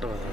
Тоже.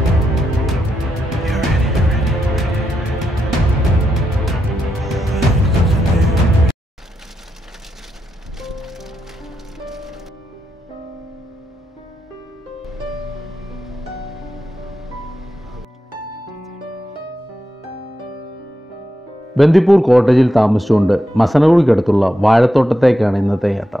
ബന്ദിപ്പൂർ കോട്ടേജിൽ താമസിച്ചുകൊണ്ട് മസനഗുഡിക്കടുത്തുള്ള വാഴത്തോട്ടത്തേക്കാണ് ഇന്നത്തെ യാത്ര.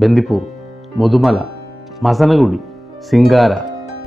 ബന്ദിപ്പൂർ മുതുമല മസനഗുഡി സിംഗാര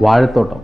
വാഴത്തോട്ടം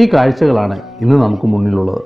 ഈ കാഴ്ചകളാണ് ഇന്ന് നമുക്ക് മുന്നിലുള്ളത്.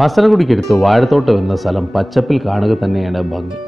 മസനഗുഡിക്കടുത്ത് വാഴത്തോട്ടം എന്ന സ്ഥലം പച്ചപ്പിൽ കാണുക തന്നെയാണ് ഭംഗി.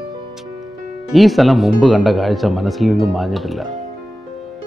ഈ സ്ഥലം മുമ്പ് കണ്ട കാഴ്ച മനസ്സിൽ നിന്നും മാഞ്ഞിട്ടില്ല.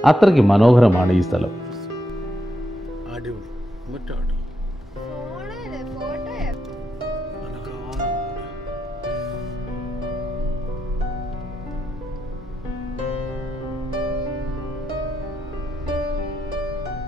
അത്രയ്ക്ക് മനോഹരമാണ് ഈ സ്ഥലം.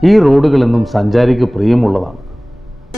ഈ റോഡുകളെന്നും സഞ്ചാരിക്ക് പ്രിയമുള്ളതാണ്.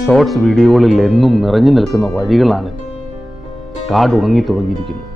ഷോർട്സ് വീഡിയോകളിൽ എന്നും നിറഞ്ഞു നിൽക്കുന്ന വഴികളാണ് കാട് ഉണങ്ങി തുടങ്ങിയിരിക്കുന്നു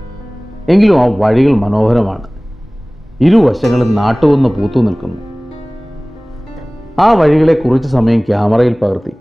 എങ്കിലും ആ വഴികൾ മനോഹരമാണ്. ഇരുവശങ്ങളും നാട്ടുവന്ന് പൂത്തു നിൽക്കുന്നു. ആ വഴികളെ കുറച്ച് സമയം ക്യാമറയിൽ പകർത്തി.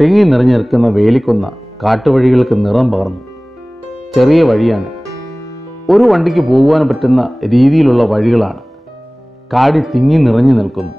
തെങ്ങി നിറഞ്ഞു നിൽക്കുന്ന വേലിക്കൊന്ന കാട്ടുവഴികൾക്ക് നിറം പകർന്നു. ചെറിയ വഴിയാണ്. ഒരു വണ്ടിക്ക് പോകുവാൻ പറ്റുന്ന രീതിയിലുള്ള വഴികളാണ്. കാടി തിങ്ങി നിറഞ്ഞു നിൽക്കുന്നു.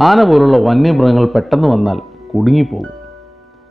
ആന പോലുള്ള വന്യമൃഗങ്ങൾ പെട്ടെന്ന് വന്നാൽ കുടുങ്ങിപ്പോകും.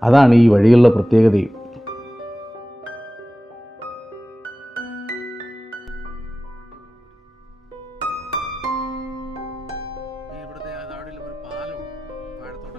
അതാണ് ഈ വഴികളുടെ പ്രത്യേകതയും.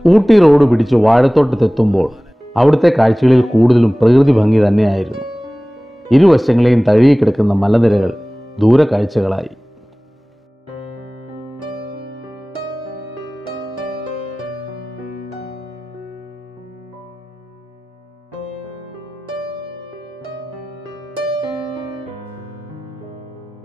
ഊട്ടി റോഡ് പിടിച്ച് വാഴത്തോട്ടത്തെത്തുമ്പോൾ അവിടുത്തെ കാഴ്ചകളിൽ കൂടുതലും പ്രകൃതി ഭംഗി തന്നെയായിരുന്നു. ഇരുവശങ്ങളെയും തഴുകി കിടക്കുന്ന മലനിരകൾ ദൂരക്കാഴ്ചകളായി കാഴ്ചകളായി.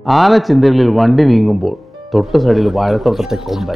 ആനച്ചിന്തകളിൽ വണ്ടി നീങ്ങുമ്പോൾ തൊട്ടു സൈഡിൽ വാഴത്തോട്ടത്തെ കൊമ്പൻ.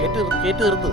കേട്ട് നിർത്തണം കേട്ട് നിർത്ത്.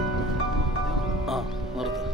ആ നിർത്ത്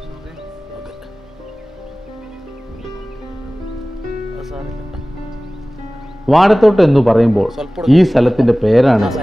വാഴത്തോട്ടം എന്ന് പറയുമ്പോൾ ഈ സ്ഥലത്തിന്റെ പേരാണ്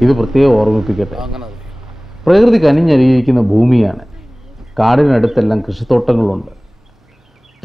ഇത് പ്രത്യേകം ഓർമ്മിപ്പിക്കട്ടെ. പ്രകൃതി കനിഞ്ഞരിയിരിക്കുന്ന ഭൂമിയാണ്. കാടിനടുത്തെല്ലാം കൃഷിത്തോട്ടങ്ങളുണ്ട്.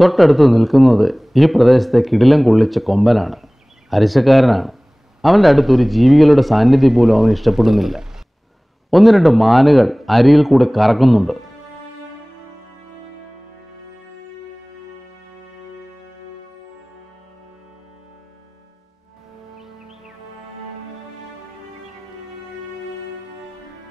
തൊട്ടടുത്ത് നിൽക്കുന്നത് ഈ പ്രദേശത്തെ കിടിലം കൊള്ളിച്ച കൊമ്പനാണ്. അരിശക്കാരനാണ്. അവന്റെ അടുത്തൊരു ജീവികളുടെ സാന്നിധ്യം പോലും അവൻ ഇഷ്ടപ്പെടുന്നില്ല. ഒന്ന് രണ്ട് മാനുകൾ അരിയിൽ കൂടെ കറക്കുന്നുണ്ട്.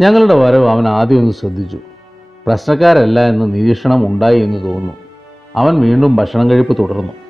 ഞങ്ങളുടെ വരവ് അവൻ ആദ്യം ഒന്ന് ശ്രദ്ധിച്ചു. പ്രശ്നക്കാരല്ല എന്ന് നിരീക്ഷണം ഉണ്ടായി എന്ന് തോന്നുന്നു. അവൻ വീണ്ടും ഭക്ഷണം കഴിപ്പ് തുടർന്നു.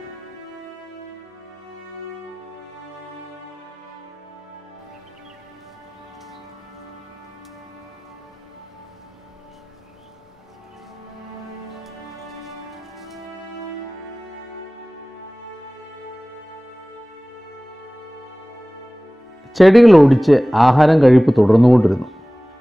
ചെടികൾ ഓടിച്ച് ആഹാരം കഴിപ്പ് തുടർന്നുകൊണ്ടിരുന്നു.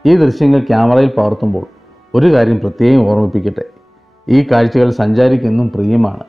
ഈ ദൃശ്യങ്ങൾ ക്യാമറയിൽ പകർത്തുമ്പോൾ ഒരു കാര്യം പ്രത്യേകം ഓർമ്മിപ്പിക്കട്ടെ. ഈ കാഴ്ചകൾ സഞ്ചാരിക്കെന്നും പ്രിയമാണ്.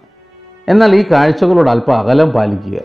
എന്നാൽ ഈ കാഴ്ചകളോട് അല്പം അകലം പാലിക്കുക.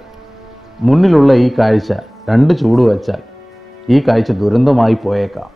മുന്നിലുള്ള ഈ കാഴ്ച രണ്ട് ചൂട് വച്ചാൽ ഈ കാഴ്ച ദുരന്തമായി പോയേക്കാം.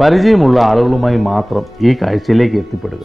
പരിചയമുള്ള ആളുകളുമായി മാത്രം ഈ കാഴ്ചയിലേക്ക് എത്തിപ്പെടുക.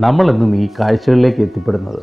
നമ്മൾ എന്നും ഈ കാഴ്ചകളിലേക്ക് എത്തിപ്പെടുന്നത്.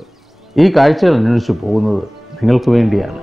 ഈ കാഴ്ചകൾ അന്വേഷിച്ചു പോകുന്നത് നിങ്ങൾക്ക് വേണ്ടിയാണ്.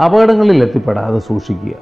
അപകടങ്ങളിൽ എത്തിപ്പെടാതെ സൂക്ഷിക്കുക.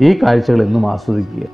ഈ കാഴ്ചകൾ എന്നും ആസ്വദിക്കുക.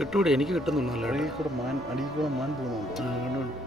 കിട്ടൂടെ? എനിക്ക് കിട്ടുന്നുണ്ടല്ലോ അടിയിൽ കൂടെ മാൻ അടിയിൽ കൂടെ മാൻ പോകുന്നുണ്ട്.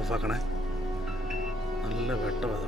ഓഫാക്കണേ. നല്ല വെട്ടം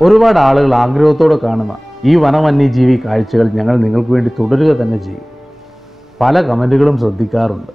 ഒരുപാട് ആളുകൾ ആഗ്രഹത്തോടെ കാണുന്ന ഈ വനവന്യജീവി കാഴ്ചകൾ ഞങ്ങൾ നിങ്ങൾക്ക് വേണ്ടി തുടരുക തന്നെ ചെയ്യും. പല കമന്റുകളും ശ്രദ്ധിക്കാറുണ്ട്.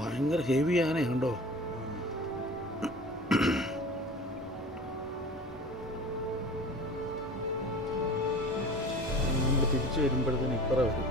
ഭയങ്കര ഹെവി ആനയുണ്ടോ നമ്മൾ തിരിച്ചു വരുമ്പോഴത്തേന് ഇപ്പറ വരും.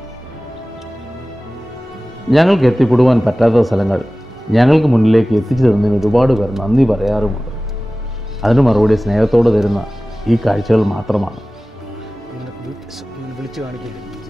ഞങ്ങൾക്ക് എത്തിപ്പെടുവാൻ പറ്റാത്ത സ്ഥലങ്ങൾ ഞങ്ങൾക്ക് മുന്നിലേക്ക് എത്തിച്ചു തന്നതിന് ഒരുപാട് പേർ നന്ദി പറയാറുമുണ്ട്. അതിന് മറുപടി സ്നേഹത്തോടെ തരുന്ന ഈ കാഴ്ചകൾ മാത്രമാണ്. വിളിച്ച് വിളിച്ച്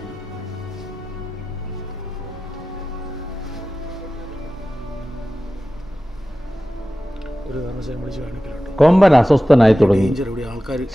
കൊമ്പൻ അസ്വസ്ഥനായി തുടങ്ങി.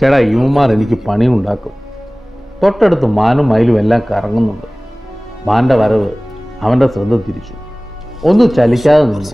ചേടാ യുവമാർ എനിക്ക് പണി ഉണ്ടാക്കും തൊട്ടടുത്ത് മാനും മയിലും എല്ലാം കറങ്ങുന്നുണ്ട്. മാന്റെ വരവ് അവന്റെ ശ്രദ്ധ തിരിച്ചു. ഒന്ന് ചലിക്കാതെ നിന്നു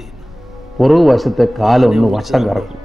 പുറകുവശത്തെ കാലൊന്ന് വട്ടം കറക്കി.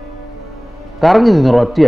കറങ്ങി നിന്നൊരു ഒറ്റ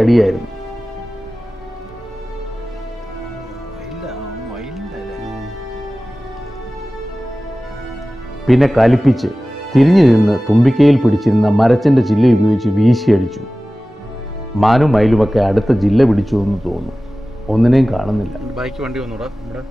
പിന്നെ കലിപ്പിച്ച് തിരിഞ്ഞു നിന്ന് തുമ്പിക്കയിൽ പിടിച്ചിരുന്ന മരച്ചിന്റെ ജില്ല ഉപയോഗിച്ച് വീശിയടിച്ചു. മാനും മയിലുമൊക്കെ അടുത്ത ജില്ല പിടിച്ചു എന്ന് തോന്നുന്നു. ഒന്നിനെയും കാണുന്നില്ല. ബൈക്ക് വണ്ടി വന്നൂടാ നമ്മുടെ?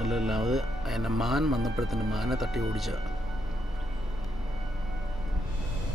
അല്ലല്ല അത് എന്നെ മാൻ വന്നപ്പോഴത്തേന് മാനെ തട്ടി ഓടിച്ച.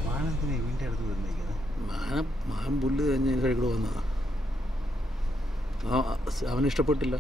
മാനത്തിന് വീണ്ടും അടുത്ത് വന്നിരിക്കുന്നത് മാന മാൻ പുല്ല് കഴിഞ്ഞ് സൈഡിൽ വന്നതാണ് ആ അവന് ഇഷ്ടപ്പെട്ടില്ല.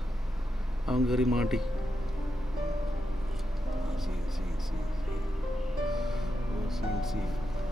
അവൻ കയറി മാട്ടി.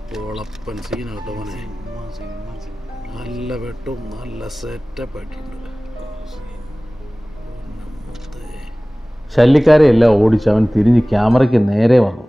പൊളപ്പൻ സീന കേട്ടോ മോനെ നല്ല വെട്ടും നല്ല സെറ്റപ്പ് ആയിട്ടുണ്ട്. ശല്യക്കാരെ എല്ലാം ഓടിച്ച് അവൻ തിരിഞ്ഞ് ക്യാമറയ്ക്ക് നേരെ വന്നു.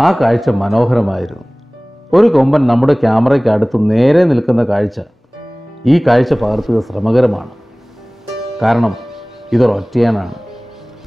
ആ കാഴ്ച മനോഹരമായിരുന്നു. ഒരു കൊമ്പൻ നമ്മുടെ ക്യാമറയ്ക്ക് അടുത്ത് നേരെ നിൽക്കുന്ന കാഴ്ച ഈ കാഴ്ച പകർത്തുക ശ്രമകരമാണ്. കാരണം ഇതൊരൊറ്റയാനാണ്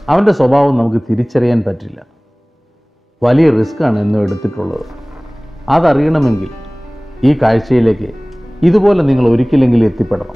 അവന്റെ സ്വഭാവം നമുക്ക് തിരിച്ചറിയാൻ പറ്റില്ല. വലിയ റിസ്ക്കാണ് എന്നും എടുത്തിട്ടുള്ളത്. അതറിയണമെങ്കിൽ ഈ കാഴ്ചയിലേക്ക് ഇതുപോലെ നിങ്ങൾ ഒരിക്കലെങ്കിലും എത്തിപ്പെടണം.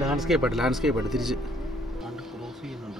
ലാൻഡ്സ്കേപ്പ് ആയിട്ട് ലാൻഡ്സ്കേപ്പ് ആയിട്ട് തിരിച്ച്. കണ്ട് ക്രോസ് ചെയ്യുന്നുണ്ട്.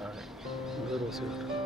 താഴെ. ഇവിടെ ക്രോസ്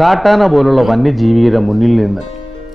കാട്ടാന പോലുള്ള വന്യജീവിയുടെ മുന്നിൽ നിന്ന്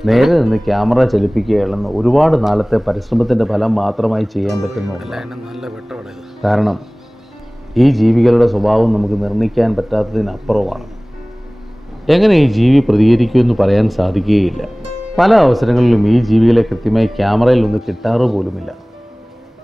നേരെ നിന്ന് ക്യാമറ ചലിപ്പിക്കുകയാണെന്ന് ഒരുപാട് നാളത്തെ പരിശ്രമത്തിന്റെ ഫലം മാത്രമായി ചെയ്യാൻ പറ്റുന്നു. കാരണം ഈ ജീവികളുടെ സ്വഭാവം നമുക്ക് നിർണയിക്കാൻ പറ്റാത്തതിനപ്പുറമാണ്. എങ്ങനെ ഈ ജീവി പ്രതികരിക്കുമെന്ന് പറയാൻ സാധിക്കുകയില്ല. പല അവസരങ്ങളിലും ഈ ജീവികളെ കൃത്യമായി ക്യാമറയിൽ ഒന്ന് കിട്ടാറ് പോലുമില്ല.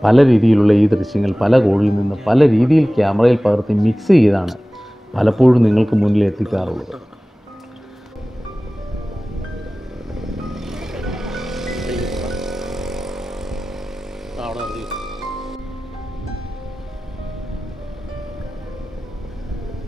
പല രീതിയിലുള്ള ഈ ദൃശ്യങ്ങൾ പല കോണിൽ നിന്ന് പല രീതിയിൽ ക്യാമറയിൽ പകർത്തി മിക്സ് ചെയ്താണ് പലപ്പോഴും നിങ്ങൾക്ക് മുന്നിൽ എത്തിക്കാറുള്ളത്.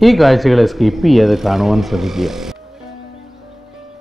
ഈ കാഴ്ചകളെ സ്കിപ്പ് ചെയ്യാതെ കാണുവാൻ ശ്രമിക്കുക.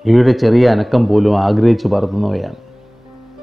ഇവയുടെ ചെറിയ അനക്കം പോലും ആഗ്രഹിച്ചു പറത്തുന്നവയാണ്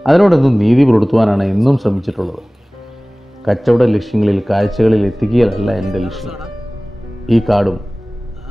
അതിനോടൊന്നും നീതി പുലർത്തുവാനാണ് എന്നും ശ്രമിച്ചിട്ടുള്ളത്. കച്ചവട ലക്ഷ്യങ്ങളിൽ കാഴ്ചകളിൽ എത്തിക്കുകയല്ല എന്റെ ലക്ഷ്യം. ഈ കാടും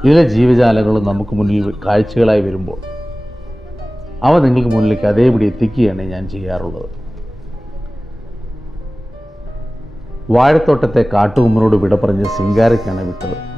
ഇതിലെ ജീവജാലങ്ങളും നമുക്ക് മുന്നിൽ കാഴ്ചകളായി വരുമ്പോൾ അവ നിങ്ങൾക്ക് മുന്നിലേക്ക് അതേപടി എത്തിക്കുകയാണ് ഞാൻ ചെയ്യാറുള്ളത്. വാഴത്തോട്ടത്തെ കാട്ടുകുമ്മനോട് വിട പറഞ്ഞ് സിംഗാരയ്ക്കാണ് വിട്ടത്.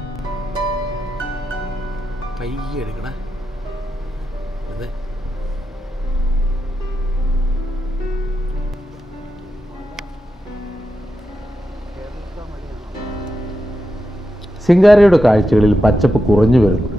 സിംഗാരയുടെ കാഴ്ചകളിൽ പച്ചപ്പ് കുറഞ്ഞു വരുന്നു.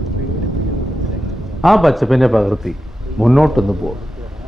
ആ പച്ചപ്പിനെ പകർത്തി മുന്നോട്ടൊന്ന് പോകും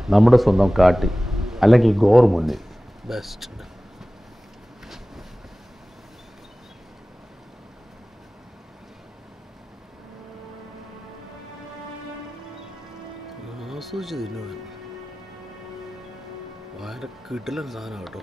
നമ്മുടെ സ്വന്തം കാട്ടി അല്ലെങ്കിൽ ഗോർ മുന്നിൽ. ബെസ്റ്റ് ആസ്വദിച്ച് തിന്നുവാൻ ഭയങ്കര കിട്ടില്ല സാധനം കേട്ടോ.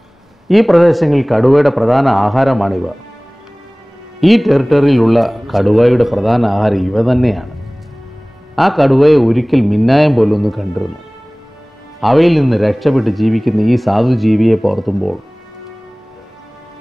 ഈ പ്രദേശങ്ങളിൽ കടുവയുടെ പ്രധാന ആഹാരമാണിവ. ഈ ടെറിട്ടറിയിലുള്ള കടുവയുടെ പ്രധാന ആഹാരം ഇവ തന്നെയാണ്. ആ കടുവയെ ഒരിക്കൽ മിന്നായം പോലൊന്ന് കണ്ടിരുന്നു. അവയിൽ നിന്ന് രക്ഷപ്പെട്ട് ജീവിക്കുന്ന ഈ സാധു ജീവിയെ പകർത്തുമ്പോൾ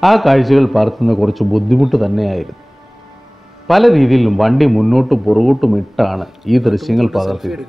ആ കാഴ്ചകൾ പകർത്തുന്ന കുറച്ച് ബുദ്ധിമുട്ട് തന്നെയായിരുന്നു. പല രീതിയിലും വണ്ടി മുന്നോട്ടും പുറകോട്ടും ഇട്ടാണ് ഈ ദൃശ്യങ്ങൾ പകർത്തിയത്.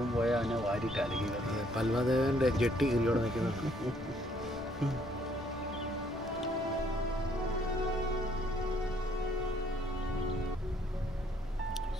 അവൻ പോയാൽ അവനെ വാരി കലകി പൽമദേവന്റെ ജെട്ടി ഇതിലൂടെ നിൽക്കുന്നത്.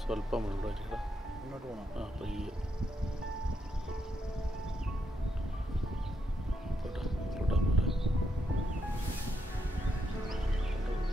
സ്വല്പം ഒഴിക്കണം ഇങ്ങോട്ട് പോകണം ആ പയ്യെ.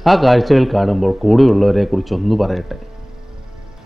ആ കാഴ്ചകൾ കാണുമ്പോൾ കൂടെയുള്ളവരെ കുറിച്ച് ഒന്ന് പറയട്ടെ.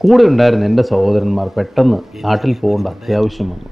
കൂടെ ഉണ്ടായിരുന്ന എന്റെ സഹോദരന്മാർ പെട്ടെന്ന് നാട്ടിൽ പോകേണ്ട അത്യാവശ്യം വന്നു.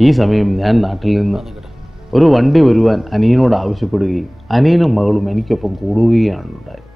ഈ സമയം ഞാൻ നാട്ടിൽ നിന്ന് ഒരു വണ്ടി വരുവാൻ അനിയനോട് ആവശ്യപ്പെടുകയും അനിയനും മകളും എനിക്കൊപ്പം കൂടുകയാണ് ഉണ്ടായത്.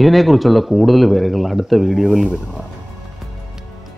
ഇതിനെക്കുറിച്ചുള്ള കൂടുതൽ വിവരങ്ങൾ അടുത്ത വീഡിയോകളിൽ വരുന്നതാണ്.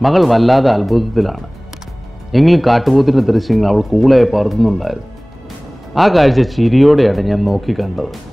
മകൾ വല്ലാതെ അത്ഭുതത്തിലാണ്. എങ്കിലും കാട്ടുപോത്തിന്റെ ദൃശ്യങ്ങൾ അവൾ കൂളായി പറത്തുന്നുണ്ടായിരുന്നു ആ കാഴ്ച ചിരിയോടെയാണ് ഞാൻ നോക്കിക്കണ്ടത്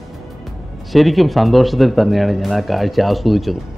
ശരിക്കും സന്തോഷത്തിൽ തന്നെയാണ് ഞാൻ ആ കാഴ്ച ആസ്വദിച്ചതും.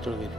ഇത്ര കയറി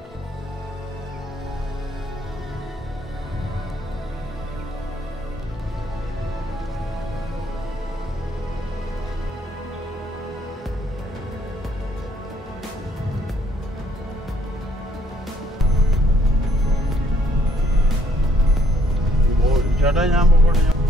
ചേട്ടാ ഞാൻ പോകട്ടെ ഞാൻ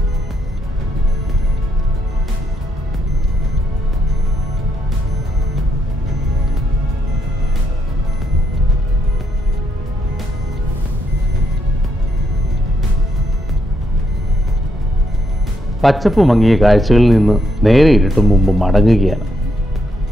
പച്ചപ്പ് മങ്ങിയ കാഴ്ചകളിൽ നിന്ന് നേരെ ഇരുട്ടും മുമ്പ് മടങ്ങുകയാണ്.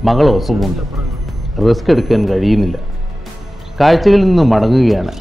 മകൾ ഒപ്പമുണ്ട് റിസ്ക് എടുക്കാൻ കഴിയുന്നില്ല. കാഴ്ചകളിൽ നിന്ന് മടങ്ങുകയാണ്.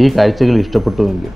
ഈ കാഴ്ചകൾ ഇഷ്ടപ്പെട്ടുവെങ്കിൽ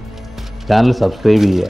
ചാനൽ സബ്സ്ക്രൈബ് ചെയ്യുക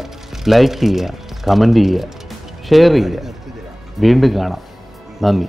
ലൈക്ക് ചെയ്യുക കമന്റ് ചെയ്യുക ഷെയർ ചെയ്യുക. വീണ്ടും കാണാം. നന്ദി.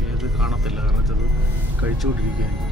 ചെയ്ത് കാണത്തില്ല. കാരണം വെച്ചത് കഴിച്ചുകൊണ്ടിരിക്കുകയായിരിക്കും